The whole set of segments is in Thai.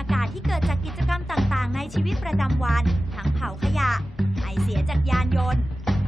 อากาศที่เกิดจากกิจกรรมต่างๆ ในชีวิตประจำวัน ทั้งเผาขยะ ไอเสียจากยานยนต์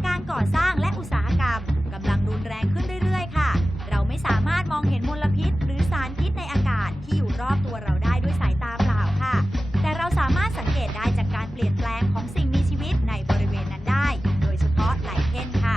การก่อสร้างและอุตสาหกรรมกำลังรุนแรงขึ้นเรื่อยๆ ค่ะ เราไม่สามารถมองเห็นมลพิษ หรือสารพิษในอากาศที่อยู่รอบตัวเราได้ด้วยสายตาเปล่าค่ะ แต่เราสามารถสังเกตได้จากการเปลี่ยนแปลงของสิ่งมีชีวิตในบริเวณนั้นได้ โดยเฉพาะไลเคนค่ะ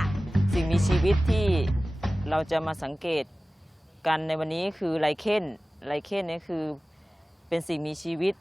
สิ่งมีชีวิตที่เราจะมาสังเกตกันในวันนี้คือไลเคนไลเคนนี่คือ เป็นสิ่งมีชีวิต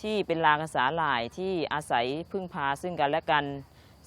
ที่เป็นรากสาหร่ายที่อาศัยพึ่งพาซึ่งกันและกัน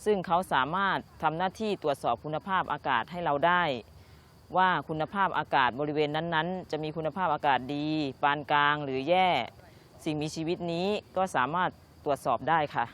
ซึ่งเขาสามารถทำหน้าที่ตรวจสอบคุณภาพอากาศให้เราได้ ว่าคุณภาพอากาศบริเวณนั้นๆ จะมีคุณภาพอากาศดี ปานกลางหรือแย่ สิ่งมีชีวิตนี้ก็สามารถตรวจสอบได้ค่ะ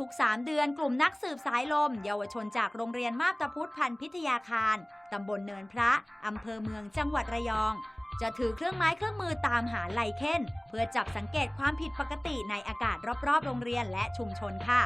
ทุกๆ 3 เดือนกลุ่มนักสืบสายลม เยาวชนจากโรงเรียนมาบตาพุทธพันธ์พิทยาคาร ตำบลเนินพระ อำเภอเมืองจังหวัดระยอง จะถือเครื่องไม้เครื่องมือตามหาไลเคนเพื่อจับสังเกตความผิดปกติในอากาศรอบๆ โรงเรียนและชุมชนค่ะ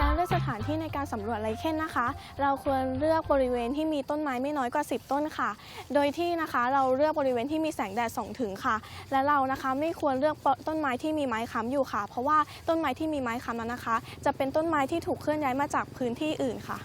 การเลือกสถานที่ในการสำรวจไลเคนนะคะ เราควรเลือกบริเวณที่มีต้นไม้ไม่น้อยกว่า 10 ต้นค่ะ โดยที่นะคะเราเลือกบริเวณที่มีแสงแดดส่องถึงค่ะ และเรานะคะไม่ควรเลือกต้นไม้ที่มีไม้ค้ำอยู่ค่ะ เพราะว่าต้นไม้ที่มีไม้ค้ำนั้นนะคะ จะเป็นต้นไม้ที่ถูกเคลื่อนย้ายมาจากพื้นที่อื่นค่ะ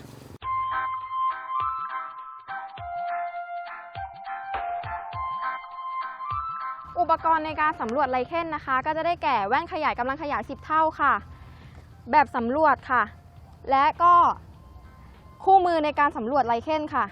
อุปกรณ์ในการสำรวจไลเคนนะคะ ก็จะได้แก่แว่นขยายกำลังขยาย 10 เท่าค่ะ แบบสำรวจค่ะ และก็คู่มือในการสำรวจไลเคนค่ะ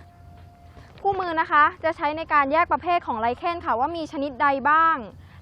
คู่มือนะคะจะใช้ในการแยกประเภทของไลเคนค่ะ ว่ามีชนิดใดบ้าง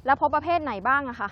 และพบประเภทไหนบ้างอะค่ะ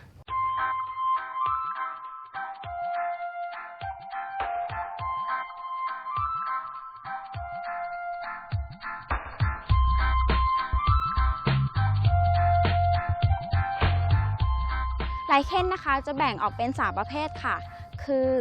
ไลเคนนะคะจะแบ่งออกเป็น 3 ประเภทค่ะ คือ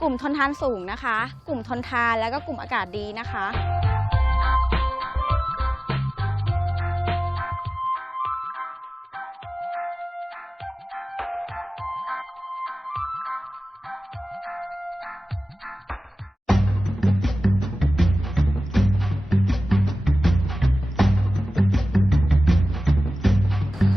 กลุ่มทนทานสูงนะคะ กลุ่มทนทานแล้วก็กลุ่มอากาศดีนะคะ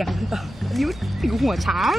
ถียงหรือเปล่าอันนี้ผิวหัวช้าง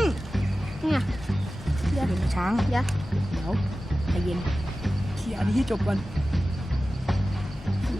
เนี่ยเดี๋ยวหัวช้างเดี๋ยว เดี๋ยวใจเย็นเคลียร์อันนี้ให้จบก่อน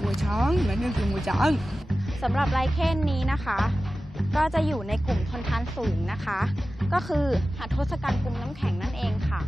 หัวช้างแล้วนี่คือหัวช้างสำหรับไลเคนนี้นะคะ ก็จะอยู่ในกลุ่มทนทานสูงนะคะ ก็คือหัตถศกัณฐ์กลุ่มน้ำแข็งนั่นเองค่ะ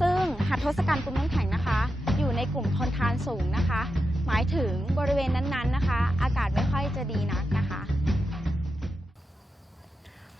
ซึ่งหัตถศกัณฐ์กลุ่มน้ำแข็งนะคะ อยู่ในกลุ่มทนทานสูงนะคะ หมายถึงบริเวณนั้นๆนะคะ อากาศไม่ค่อยจะดีนักนะคะ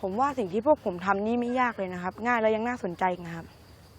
ผมว่าสิ่งที่พวกผมทำนี่ไม่ยากเลยนะครับ ง่ายแล้วยังน่าสนใจอีกนะครับ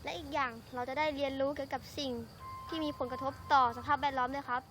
และอีกอย่างเราจะได้เรียนรู้เกี่ยวกับสิ่งที่มีผลกระทบต่อสภาพแวดล้อมด้วยครับ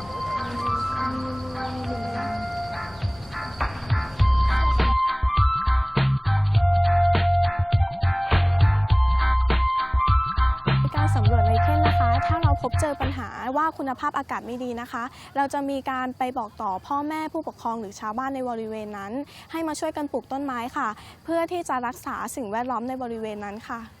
ถ้าเราพบเจอปัญหาว่าคุณภาพอากาศไม่ดีนะคะ เราจะมีการไปบอกต่อพ่อแม่ผู้ปกครองหรือชาวบ้านในบริเวณนั้น ให้มาช่วยกันปลูกต้นไม้ค่ะ เพื่อที่จะรักษาสิ่งแวดล้อมในบริเวณนั้นค่ะ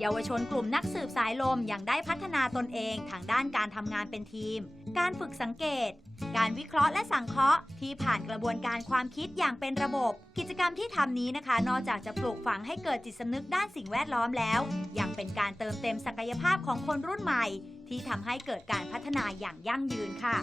เยาวชนกลุ่มนักสืบสายลมยังได้พัฒนาตนเองทางด้านการทำงานเป็นทีม การฝึกสังเกต การวิเคราะห์และสังเคราะห์ที่ผ่านกระบวนการความคิดอย่างเป็นระบบ กิจกรรมที่ทำนี้นะคะ นอกจากจะปลูกฝังให้เกิดจิตสำนึกด้านสิ่งแวดล้อมแล้ว ยังเป็นการเติมเต็มศักยภาพของคนรุ่นใหม่ ที่ทำให้เกิดการพัฒนาอย่างยั่งยืนค่ะ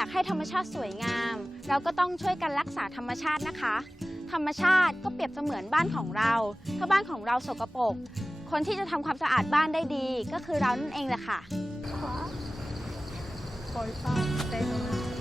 อยากให้ธรรมชาติสวยงาม เราก็ต้องช่วยกันรักษาธรรมชาตินะคะ ธรรมชาติก็เปรียบเสมือนบ้านของเรา ถ้าบ้านของเราสกปรกคนที่จะทำความสะอาดบ้านได้ดี ก็คือเรานั่นเองแหละค่ะ ปล่อยปลาเต็ม